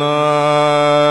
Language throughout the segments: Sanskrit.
na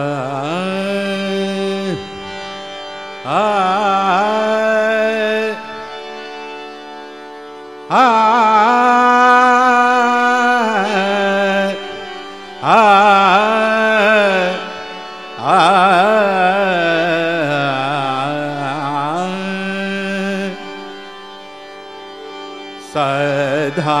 सधा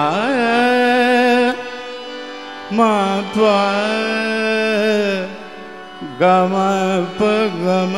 मा गम आ गम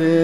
ग